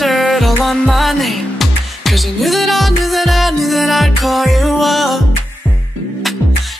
All on my name. Cause you knew that I knew that I knew that I'd call you up.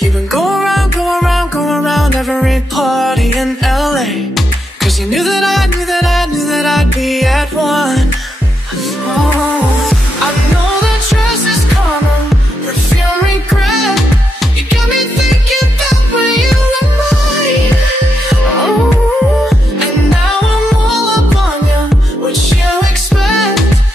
You've been going around, going around, going around every party in LA Cause you knew that I knew that I knew that